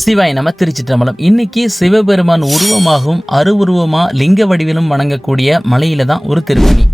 சிவாய் நம்ம திருச்சிற்றம்பலம். இன்னைக்கு சிவபெருமான் உருவமாகவும் அருவுருவமா லிங்க வடிவிலும் வணங்கக்கூடிய மலையில தான் ஒரு திருப்பணி.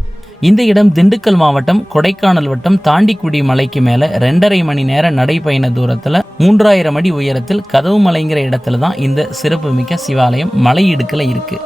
இந்த இடம் திண்டுக்கல் மாவட்டம் கொடைக்கானல் வட்டம் தாண்டிக்குடி மலைக்கு மேல ரெண்டரை மணி நேர நடைப்பயண தூரத்துல மூன்றாயிரம் அடி உயரத்தில் கதவு மலைங்கிற இடத்துல தான் இந்த சிறப்புமிக்க சிவாலயம் மலை இடுக்கில் இருக்கு.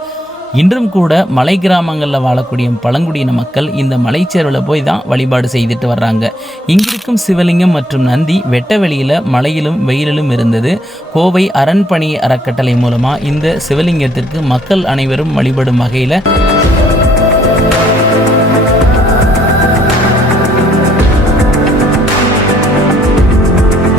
இன்றும் கூட மலை கிராமங்களில் வாழக்கூடிய பழங்குடியின மக்கள் இந்த மலைச்சேர்வில் போய் தான் வழிபாடு செய்துட்டு வர்றாங்க. இங்கிருக்கும் சிவலிங்கம் மற்றும் நந்தி வெட்ட வெளியில் மலையிலும் வெயிலிலும் இருந்தது. கோவை அரண்பணி அறக்கட்டளை மூலமாக இந்த சிவலிங்கத்திற்கு மக்கள் அனைவரும் வழிபடும் வகையில்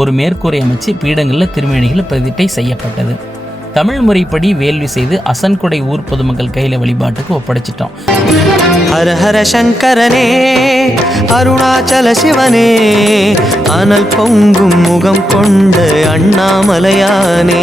ஒரு மேற்கூரை அமைச்சு பீடங்களில் திருமேனிகள் பிரதிட்டை செய்யப்பட்டது. தமிழ் முறைப்படி வேள்வி செய்து அசன்கொடை ஊர் பொதுமக்கள் கையில் வழிபாட்டுக்கு ஒப்படைச்சிட்டோம். ஹர ஹர சங்கரனே அருணாச்சல சிவனே அனல் பொங்கும் முகம் கொண்ட அண்ணாமலையானே.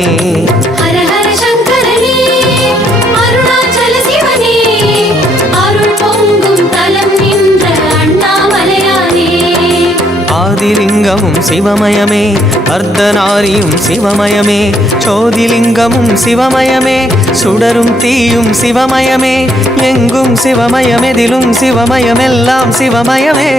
ஆதிலிங்கமும் சிவமயமே அர்த்தநாரியும் சிவமயமே சோதிலிங்கமும் சிவமயமே சுடரும் தீயும் சிவமயமே எங்கும் சிவமயமெதிலும் சிவமயமெல்லாம் சிவமயமே.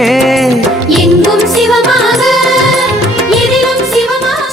எங்கும் சிவமாக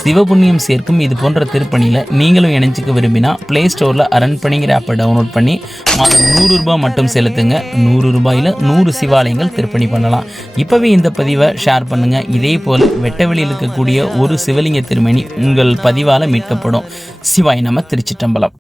சிவபுண்ணியம் சேர்க்கும் இது போன்ற திருப்பணியில் நீங்களும் இணைஞ்சிக்க விரும்பினா ப்ளே ஸ்டோரில் அரண் பண்ணிங்கிற ஆப்பை டவுன்லோட் பண்ணி மாதம் நூறு ரூபாய் மட்டும் செலுத்துங்க. நூறு ரூபாயில் நூறு சிவாலயங்கள் திருப்பணி பண்ணலாம். இப்போவே இந்த பதிவை ஷேர் பண்ணுங்கள் இதே போல் வெட்டவெளியில் இருக்கக்கூடிய ஒரு சிவலிங்க திருமணி உங்கள் பதிவால் மீட்கப்படும். சிவாய் நம திருச்சிட்டம்பலம்